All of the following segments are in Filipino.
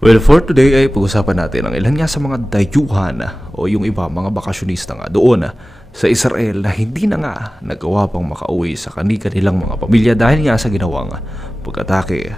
Well, for today ay pag-usapan natin ang ilan nga sa mga dayuhan o yung iba mga bakasyonista nga doon sa Israel na hindi na nga nagawa pang makauwi sa kani-kanilang mga pamilya dahil nga sa ginawang pag-atake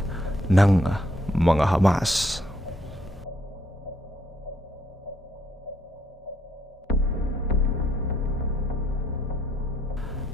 ng mga Hamas.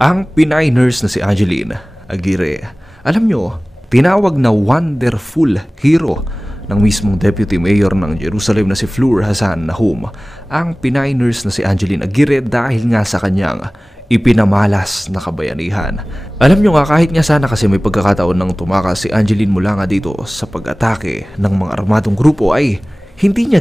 Ang Pinay nurse na si Angeline Aguirre, alam nyo, tinawag na wonderful hero ng mismong Deputy Mayor ng Jerusalem na si Fleur Hassan Nahum ang Pinay na si Angeline Aguirre dahil nga sa kanyang ipinamalas na kabayanihan. Alam nyo nga kahit nga sana kasi may pagkakataon nang tumakas si Angeline mula nga dito sa pag-atake ng mga armadong grupo ay hindi niya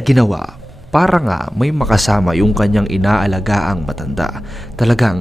ginawa para nga may makasama yung kanyang inaalagaang matanda. Talagang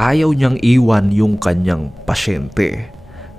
ayaw niyang iwan yung kanyang pasyente.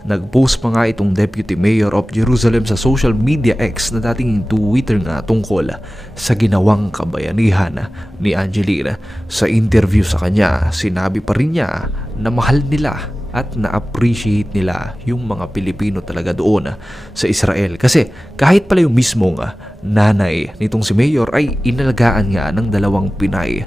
Nag-post pa nga itong Deputy Mayor of Jerusalem sa social media X na dating Twitter nga tungkol sa ginawang kabayanihan ni Angelina. Sa interview sa kanya, sinabi pa rin niya na mahal nila at na-appreciate nila yung mga Pilipino talaga doon sa Israel. Kasi kahit pala yung mismong nanay nitong si Mayor ay inalagaan nga ng dalawang Pinay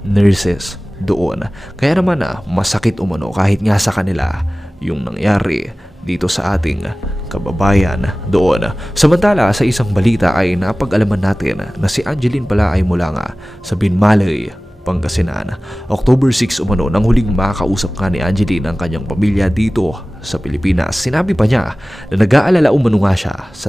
nurses doon. Kaya naman masakit umano kahit nga sa kanila yung nangyari dito sa ating kababayan doon. Samantala sa isang balita ay napag-alaman natin na si Angeline pala ay mula nga sa Binmalay, Pangasinan. October 6 umano nang huling makausap nga ni Angeline ang kanyang pamilya dito sa Pilipinas. Sinabi pa niya na nag-aalala umano nga siya sa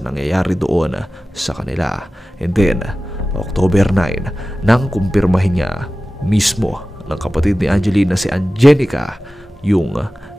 nangyayari doon sa kanila. And then, October 9, nang kumpirmahin niya mismo ng kapatid ni Angeline na si Angelica yung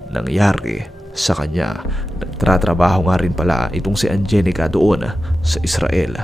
nangyari sa kanya. Nagtratrabaho nga rin pala itong si Angelica doon sa Israel.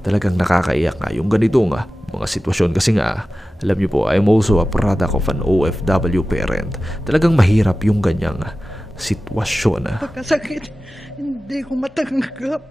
Talagang nakakaiyak nga yung ganitong mga sitwasyon kasi nga alam niyo po I'm also a product of an OFW parent. Talagang mahirap yung ganyang sitwasyon. Pagkasakit, hindi ko matanggap.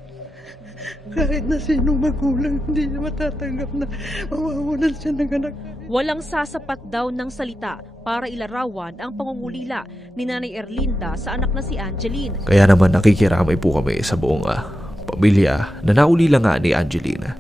Kahit na sinong magulang, hindi niya matatanggap na mawawalan siya ng anak. Walang sasapat daw ng salita para ilarawan ang pangungulila ni Nanay Erlinda sa anak na si Angeline. Kaya naman nakikiramay po kami sa buong uh, pamilya na naulila nga ni Angeline.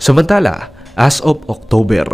Samantala, as of October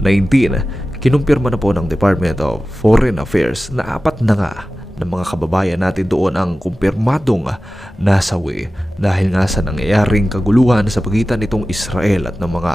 19, kinumpirma na po ng Department of Foreign Affairs na apat na nga ng mga kababayan natin doon ang kumpirmadong nasawi dahil nga sa nangyayaring kaguluhan sa pagitan nitong Israel at ng mga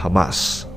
Hamas.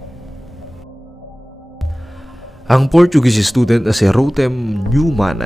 Ang Portuguese student na si Rotem Newman,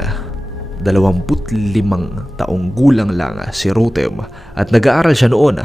25 taong gulang lang si Rotem at nag-aaral siya noon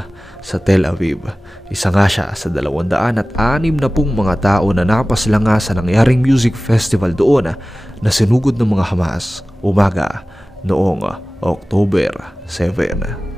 sa Tel Aviv. Isa nga siya sa 200 at anim na pong mga tao na napaslang nga sa nangyaring music festival doon na sinugod ng mga Hamas umaga noong October 7.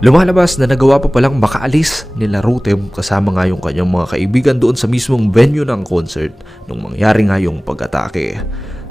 Lumalabas na nagawa pa palang makaalis nila Rutem kasama nga yung kanyang mga kaibigan doon sa mismong venue ng concert nung mangyari nga yung pag-atake.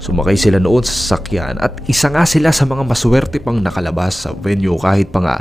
Sumakay sila noon sa sasakyan at isa nga sila sa mga maswerte pang nakalabas sa venue kahit pa nga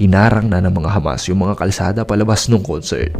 hinarang na ng mga Hamas yung mga kalsada palabas ng concert.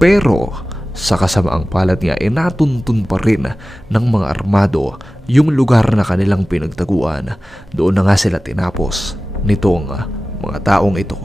Pero sa kasamaang palad nga ay natuntun pa rin ng mga armado yung lugar na kanilang pinagtaguan. Doon na nga sila tinapos nitong mga taong ito.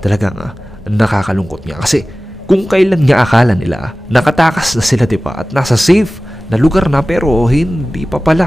Talagang uh, nakakalungkot nga kasi kung kailan nga akala nila nakatakas na sila diba at nasa safe na lugar na pero hindi pa pala.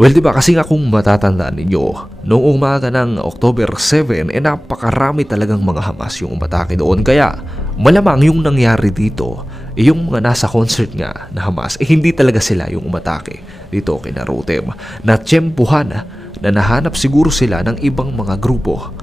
Well, di ba kasi nga kung matatandaan ninyo, noong umaga ng October 7, eh napakarami talagang mga Hamas yung umatake doon. Kaya malamang yung nangyari dito, eh yung mga nasa concert nga na Hamas, eh hindi talaga sila yung umatake dito kay Narutem. Na tiyempuhan na nahanap siguro sila ng ibang mga grupo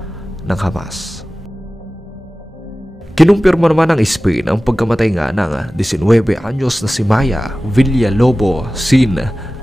ng Hamas. Kinumpirma naman ng Spain ang pagkamatay nga ng 19 anyos na si Maya Villalobo Sin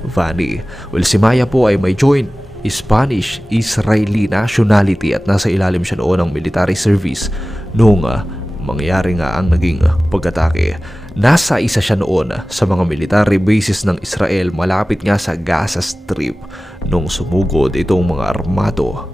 Vani. Well, si Maya po ay may joint Spanish-Israeli nationality at nasa ilalim siya noon ng military service noong uh, mangyari nga ang naging pag-atake. Nasa isa siya noon sa mga military bases ng Israel malapit nga sa Gaza Strip nung sumugod itong mga armado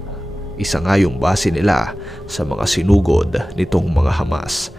isa nga yung base nila sa mga sinugod nitong mga Hamas.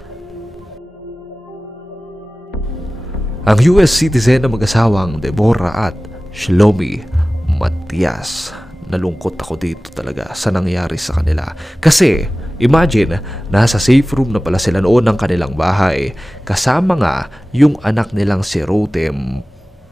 Ang US citizen na mag-asawang Deborah at Shlomi Matias. Nalungkot ako dito talaga sa nangyari sa kanila. Kasi Imagine, nasa safe room na pala sila noon ng kanilang bahay. Kasama nga yung anak nilang si Rotem.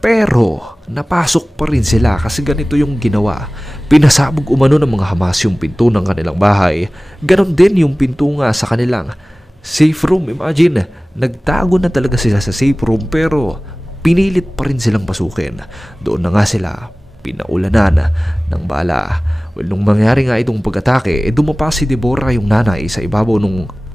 Pero, napasok pa rin sila kasi ganito yung ginawa. Pinasabog umano ng mga Hamas yung pinto ng kanilang bahay. Ganon din yung pinto nga sa kanilang safe room. Imagine, nagtago na talaga sila sa safe room pero pinilit pa rin silang pasukin. Doon na nga sila pinaulanan ng bala. Well, nung mangyari nga itong pag-atake, eh dumapa si Deborah yung nanay sa ibabaw nung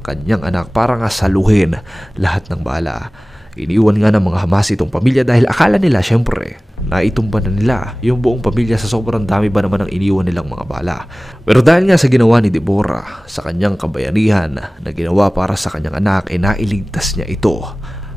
kanyang anak para nga saluhin lahat ng bala. Iniwan nga ng mga Hamas itong pamilya dahil akala nila syempre na itumba na nila yung buong pamilya sa sobrang dami ba naman ang iniwan nilang mga bala. Pero dahil nga sa ginawa ni Deborah sa kanyang kabayanihan na ginawa para sa kanyang anak ay eh nailigtas niya ito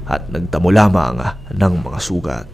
at nagtamo lamang ng mga sugat.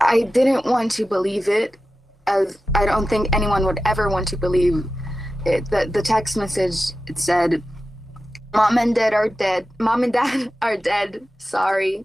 I didn't want to believe it, as I don't think anyone would ever want to believe it. The, the text message it said, "Mom and Dad are dead. Mom and Dad are dead. Sorry."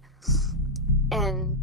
And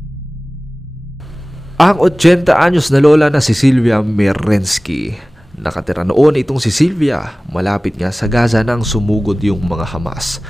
Ang 80 anyos na lola na si Sylvia Merensky. Nakatira noon itong si Sylvia. Malapit nga sa Gaza nang sumugod yung mga Hamas.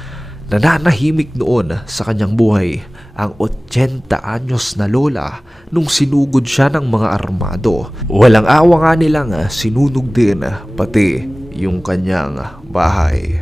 Nananahimik noon sa kanyang buhay ang 80 anyos na lola nung sinugod siya ng mga armado. Walang awa nga nilang sinunog din pati yung kanyang bahay.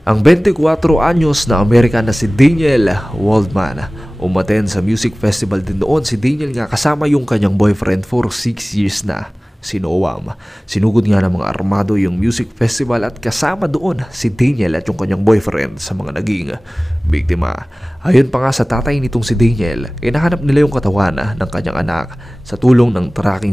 Ang 24 anyos na Amerikan na si Daniel Waldman umaten sa music festival din noon si Daniel nga kasama yung kanyang boyfriend for 6 years na si Noam. Sinugod nga ng mga armado yung music festival at kasama doon si Daniel at yung kanyang boyfriend sa mga naging biktima. Ayon pa nga sa tatay nitong si Daniel, inahanap nila yung katawan ng kanyang anak sa tulong ng tracking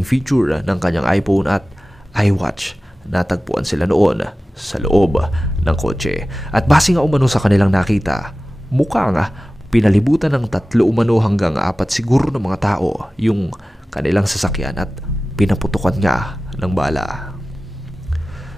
feature ng kanyang iPhone at iWatch. Natagpuan sila noon sa loob ng kotse. At base nga umano sa kanilang nakita, mukha nga pinalibutan ng tatlo umano hanggang apat siguro ng mga tao yung kanilang sasakyan at pinaputukan nga ng bala.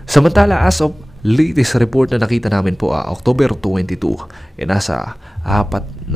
Samantala as of latest report na nakita namin po ah, October 22 eh nasa 4,000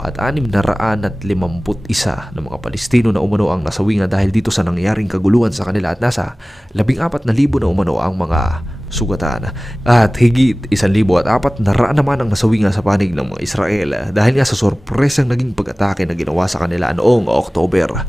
at 651 ng mga Palestino na umano ang nasawi nga dahil dito sa nangyaring kaguluhan sa kanila at nasa 14,000 na umano ang mga sugatan. At higit 1,000 at apat na raan naman ang nasawi nga sa panig ng mga Israel dahil nga sa sorpresang naging pag-atake na ginawa sa kanila noong October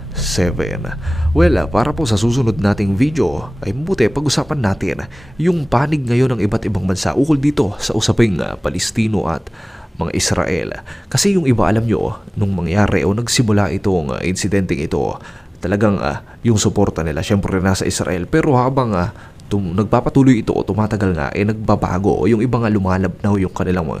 7. Well, para po sa susunod nating video ay mabuti pag-usapan natin yung panig ngayon ng iba't ibang bansa ukol dito sa usaping uh, Palestino at mga Israel. Kasi yung iba alam nyo, nung mangyari o nagsimula itong uh, insidenteng ito, talagang uh, yung suporta nila syempre nasa Israel. Pero habang uh, tum- nagpapatuloy ito o tumatagal nga, eh nagbabago o yung iba nga lumalabnaw yung kanilang mga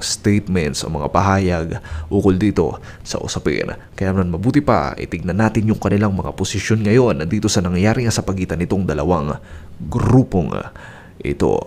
statements o mga pahayag ukol dito sa usapin. Kaya naman mabuti pa, itignan natin yung kanilang mga posisyon ngayon dito sa nangyayari nga sa pagitan nitong dalawang grupong ito.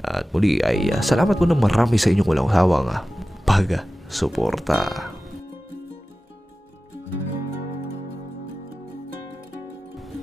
At muli ay salamat po ng marami sa inyong walang hawang pag-suporta.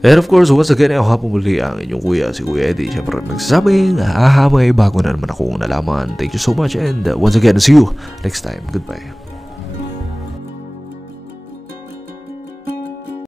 And of course, once again, ako hapon muli ang inyong kuya, si Kuya Eddie. Siyempre, nagsasabing, aha, may bago na naman akong nalaman. Thank you so much and uh, once again, see you next time. Goodbye.